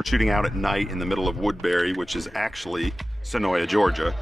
We're shooting out at night in the middle of Woodbury, which is actually Senoia, Georgia.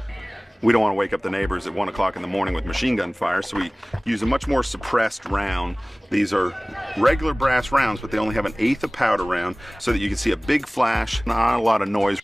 We don't want to wake up the neighbors at 1 o'clock in the morning with machine gun fire, so we use a much more suppressed round. These are regular brass rounds, but they only have an eighth of powder round so that you can see a big flash, not a lot of noise.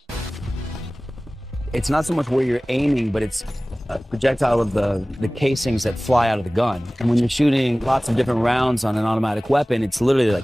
It's not so much where you're aiming, but it's a projectile of the, the casings that fly out of the gun. And when you're shooting lots of different rounds on an automatic weapon, it's literally like,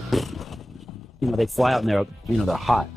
you know, they fly out and they're, you know, they're hot.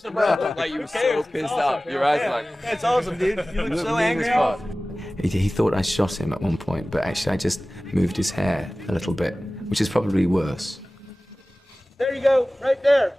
Awesome, bro. like you were so pissed off. Your eyes like. That's awesome, dude. You look so angry. He, he thought I shot him at one point, but actually I just moved his hair a little bit, which is probably worse. There you go, right there.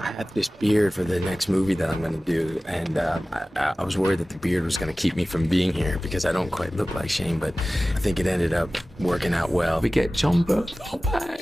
I had this beard for the next movie that I'm going to do, and um, I, I was worried that the beard was going to keep me from being here because I don't quite look like Shane, but I think it ended up working out well. We get Jon Bernthal back.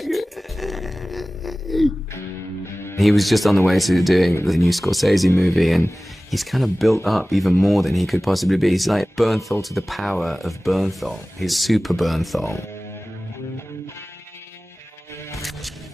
He was just on the way to doing the new Scorsese movie, and he's kind of built up even more than he could possibly be. He's like Bernthal to the power of Bernthal. He's super Bernthal.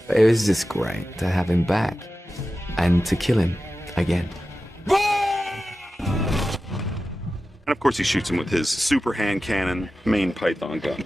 It was just great to have him back and to kill him again. And of course, he shoots him with his super hand cannon main python gun.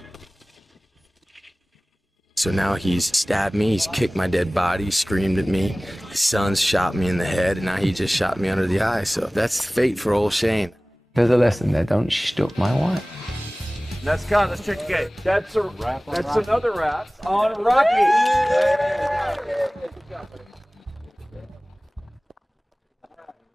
So now he's stabbed me, he's kicked my dead body, screamed at me. His son's shot me in the head, and now he just shot me under the eye. So that's fate for old Shane. There's a lesson there. Don't shtuck my wife. That's con. Let's check the gate. That's a that's another rat on Rocky.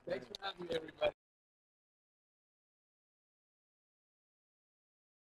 Thanks for having me, everybody.